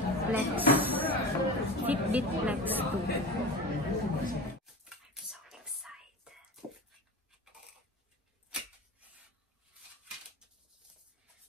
Fitbit Flex. Fitbit Flex 2. I'm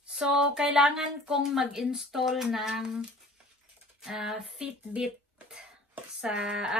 so kailangan kong mag-install ng uh, Fitbit sa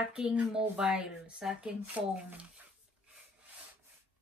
aking mobile, sa aking phone.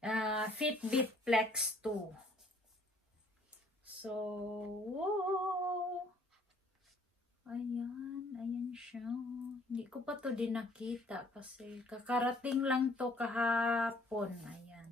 Uh, Fitbit Flex 2. So, wow! Ayan, ayan siya. Hindi ko pa to din nakita kasi kakarating lang to kahapon. Ayan.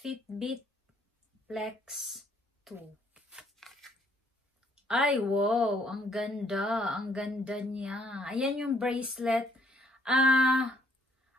Fitbit Flex 2. Ay, wow! Ang ganda. Ang ganda niya. Ayan yung bracelet. Ah, uh,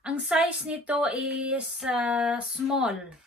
ang size nito is uh, small.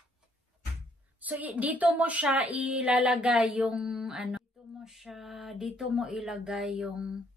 So, dito mo siya ilalagay yung, ano, dito mo siya, dito mo ilagay yung,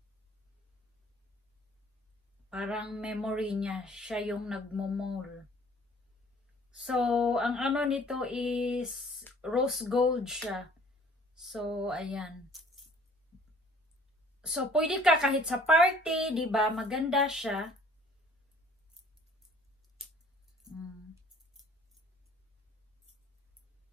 parang memory niya. Siya yung nagmo-mole. So, ang ano nito is rose gold siya. So, ayan. So, pwede ka kahit sa party, di ba? Maganda siya.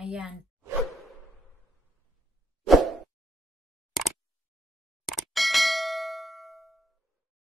Ayan.